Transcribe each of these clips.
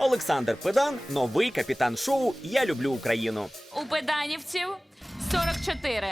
Олександр Педан, новий капітан шоу Я люблю Україну. У педанівців 44.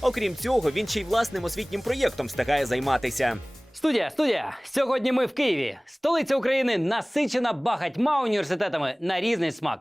Окрім цього, він ще й власним освітнім проєктом встигає займатися. Студія, студія! Сьогодні ми в Києві. Столиця України насичена багатьма університетами на різний смак.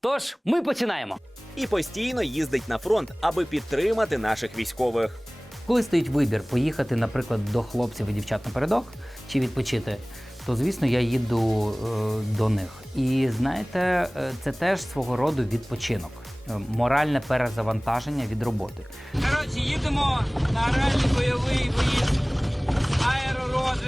Тож ми починаємо. І постійно їздить на фронт, аби підтримати наших військових. Коли стоїть вибір поїхати, наприклад, до хлопців і дівчат на передок чи відпочити, то звісно я їду е, до них. І знаєте, е, це теж свого роду відпочинок, е, моральне перезавантаження від роботи. Коротше, їдемо на реальний бойовий виїзд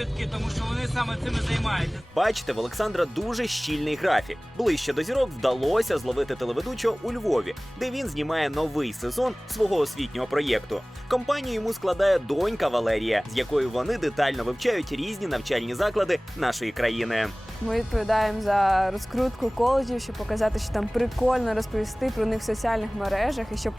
аеророзвідки, тому що вони саме цим і займаються. Бачите, в Олександра дуже щільний графік. Ближче до зірок вдалося зловити телеведучого у Львові, де він знімає новий сезон свого освітнього проєкту. Компанію йому складає донька Валерія, з якою вони детально вивчають різні навчальні заклади нашої країни. Ми відповідаємо за розкрутку коледжів, щоб показати, що там прикольно розповісти про них в соціальних мережах, і щоб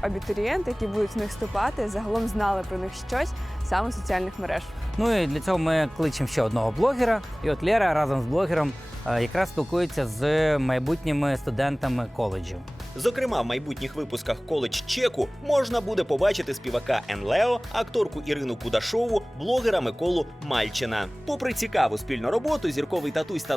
абітурієнти, які будуть в них вступати, загалом знали про них щось саме соціальних мереж. Ну і для цього ми кличемо ще одного блогера. І от Лера разом з блогером е, якраз спілкується з майбутніми студентами коледжів. Зокрема, в майбутніх випусках коледж Чеку можна буде побачити співака Енлео, акторку Ірину Кудашову, блогера Миколу Мальчина. Попри цікаву спільну роботу, зірковий татусь та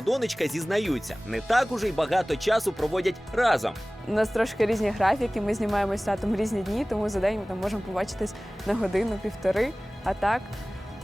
донечка зізнаються, не так уже й багато часу проводять разом. У нас трошки різні графіки. Ми знімаємося з татом різні дні, тому за день ми там можемо побачитись на годину-півтори. А так.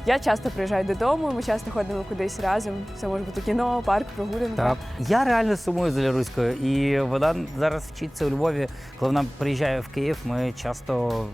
Я часто приїжджаю додому, ми часто ходимо кудись разом. Це може бути кіно, парк, прогулянка. Я реально сумую за Ліруською, і вона зараз вчиться у Львові. Коли вона приїжджає в Київ, ми часто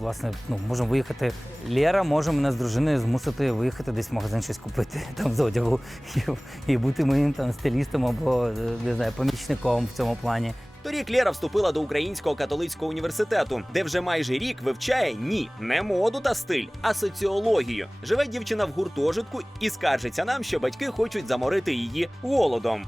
власне ну, можемо виїхати. Лера може мене з дружиною змусити виїхати десь в магазин щось купити там з одягу і, і бути моїм там стилістом або е, не знаю, помічником в цьому плані. Торік Лера вступила до Українського католицького університету, де вже майже рік вивчає ні, не моду та стиль, а соціологію. Живе дівчина в гуртожитку і скаржиться нам, що батьки хочуть заморити її голодом.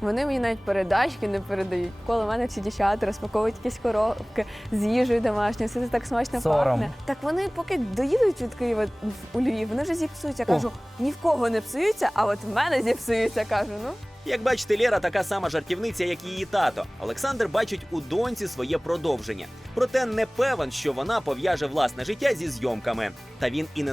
Вони мені навіть передачки не передають. Коли мене всі дівчата розпаковують якісь коробки з їжею домашньою, все це так смачно Сором. пахне. Так вони поки доїдуть від Києва в- у Львів, вони вже зіпсуються. Я кажу, ні в кого не псуються, а от в мене зіпсуються. Кажу, ну. Як бачите, Лера така сама жартівниця, як і її тато. Олександр бачить у доньці своє продовження. Проте не певен, що вона пов'яже власне життя зі зйомками. Та він і не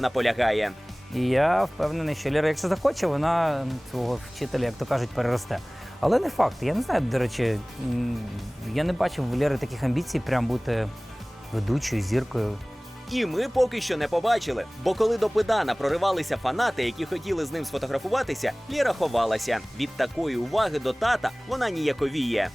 наполягає. Я впевнений, що Лера, якщо захоче, вона свого вчителя, як то кажуть, переросте. Але не факт. Я не знаю, до речі, я не бачив в Лєри таких амбіцій прям бути ведучою, зіркою. І ми поки що не побачили. Бо коли до педана проривалися фанати, які хотіли з ним сфотографуватися, Лера ховалася. Від такої уваги до тата вона ніяковіє.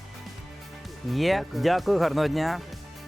Є, дякую, гарного дня.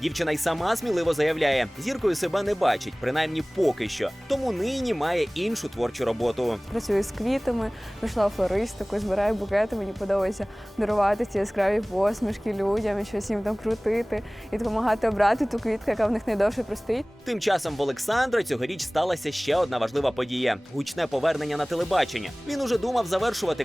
Дівчина й сама сміливо заявляє, зіркою себе не бачить, принаймні поки що. Тому нині має іншу творчу роботу. Працюю з квітами, пішла в флористику, збираю букети. Мені подобається дарувати ці яскраві посмішки людям, і щось їм там крутити і допомагати обрати ту квітку, яка в них найдовше простоїть. Тим часом в Олександра цьогоріч сталася ще одна важлива подія гучне повернення на телебачення. Він уже думав завершувати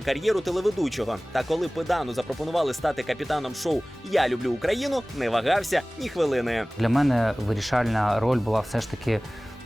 кар'єру телеведучого. Та коли педану запропонували стати капітаном шоу Я люблю Україну, не вагався ні хвилини. Для мене вирішальна роль була все ж таки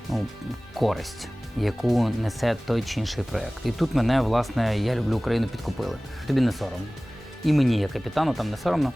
ну, користь, яку несе той чи інший проєкт. І тут мене, власне, я люблю Україну підкупили. Тобі не соромно. І мені, як капітану, там не соромно.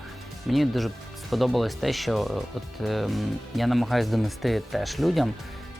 Мені дуже сподобалось те, що е, от ем, я намагаюся донести теж людям,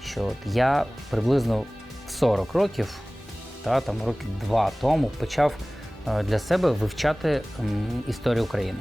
що от я приблизно в 40 років, та там роки два тому, почав е, для себе вивчати ем, історію України.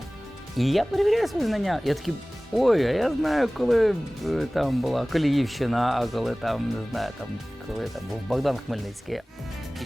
І я перевіряю свої знання. Я такий, ой, а я знаю, коли е, там була Коліївщина, а коли там, не знаю, там, коли там був Богдан Хмельницький.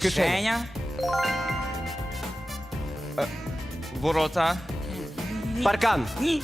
Кишеня. Ворота. Паркан. Ні.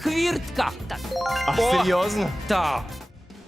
Хвіртка. Так. А серйозно? Так.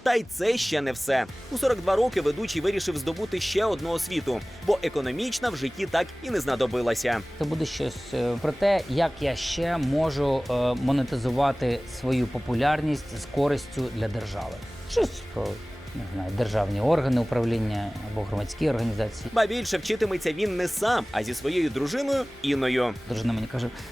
Та й це ще не все. У 42 роки ведучий вирішив здобути ще одну освіту, бо економічна в житті так і не знадобилася. Це буде щось е, про те, як я ще можу е, монетизувати свою популярність з користю для держави. Щось про не знаю, державні органи управління або громадські організації. Ба більше вчитиметься він не сам, а зі своєю дружиною Інною. Дружина мені каже: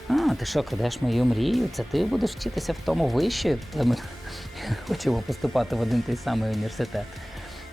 А, ти що, крадеш мою мрію? Це ти будеш вчитися в тому виші? Та Ми хочемо поступати в один той самий університет.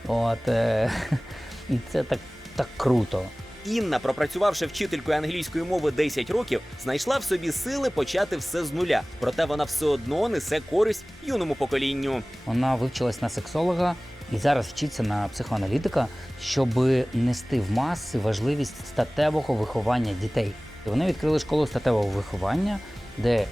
От, е, і це так, так круто. Інна, пропрацювавши вчителькою англійської мови 10 років, знайшла в собі сили почати все з нуля. Проте вона все одно несе користь юному поколінню. Вона вивчилась на сексолога і зараз вчиться на психоаналітика, щоб нести в маси важливість статевого виховання дітей. І Вони відкрили школу статевого виховання, де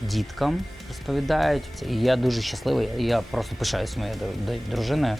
діткам розповідають. І я дуже щасливий. Я просто пишаюсь моєю дру- дру- дружиною.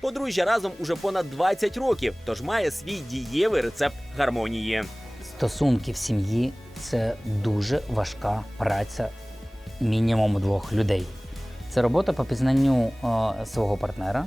Подружжя разом уже понад 20 років, тож має свій дієвий рецепт гармонії. Стосунки в сім'ї це дуже важка праця мінімум двох людей. Це робота по пізнанню е, свого партнера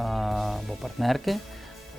або партнерки,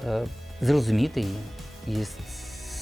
е, зрозуміти її і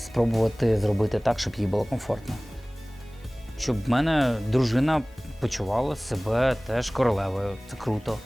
спробувати зробити так, щоб їй було комфортно. Щоб в мене дружина почувала себе теж королевою. Це круто.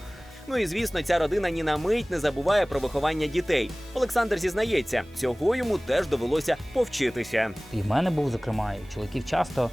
Ну і звісно, ця родина ні на мить не забуває про виховання дітей. Олександр зізнається, цього йому теж довелося повчитися. І в мене був, зокрема, і чоловіків часто,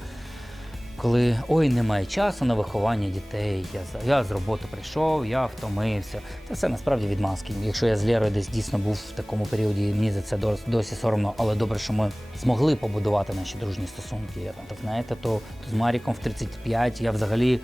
коли ой, немає часу на виховання дітей, я, я з роботи прийшов, я втомився. Це все насправді відмазки. Якщо я з Лєрою десь дійсно був в такому періоді, мені за це досі соромно, але добре, що ми змогли побудувати наші дружні стосунки. Я там, знаєте, то, то з Маріком в 35 я взагалі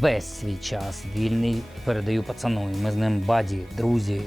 весь свій час вільний передаю пацану. Ми з ним баді, друзі,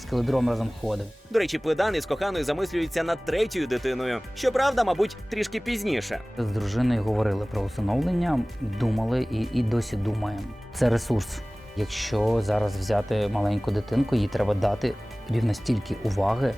скеледром разом ходив. До речі, Педан із коханою замислюється над третьою дитиною. Щоправда, мабуть, трішки пізніше. З дружиною говорили про усиновлення, думали і, і досі думаємо. Це ресурс. Якщо зараз взяти маленьку дитинку, їй треба дати рівно стільки уваги,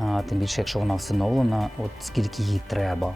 а, тим більше, якщо вона всиновлена, от скільки їй треба.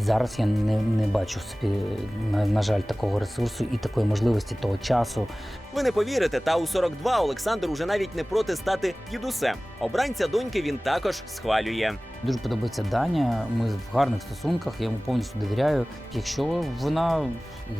Зараз я не, не бачу собі, на, на жаль, такого ресурсу і такої можливості того часу. Ви не повірите, та у 42 Олександр уже навіть не проти стати дідусем. Обранця доньки він також схвалює. Дуже подобається Даня. Ми в гарних стосунках, я йому повністю довіряю. Якщо вона,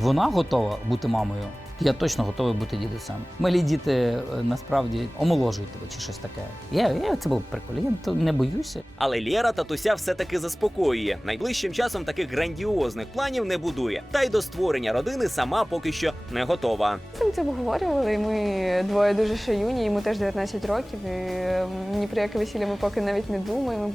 вона готова бути мамою, я точно готовий бути дідусем. Малі діти е, насправді омоложують тебе чи щось таке. Я, я це було прикольно. Я то не боюся. Але Лєра татуся все-таки заспокоює. Найближчим часом таких грандіозних планів не будує. Та й до створення родини сама поки що не готова. Ми це обговорювали. Ми двоє дуже ще юні, йому теж 19 років. І ні про яке весілля ми поки навіть не думаємо.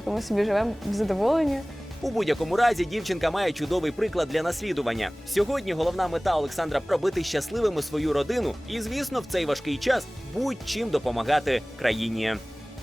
Ми собі живемо в задоволенні. У будь-якому разі дівчинка має чудовий приклад для наслідування. Сьогодні головна мета Олександра пробити щасливими свою родину, і звісно, в цей важкий час будь-чим допомагати країні.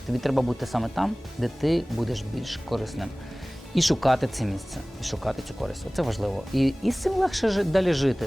Тобі треба бути саме там, де ти будеш більш корисним. І шукати це місце, і шукати цю користь. Це важливо. І, і з цим легше далі жити.